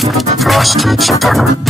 Frosty Chicken.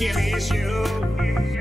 give issue.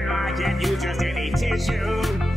I get you just any tissue.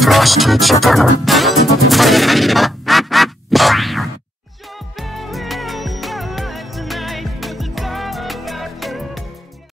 Frost teacher.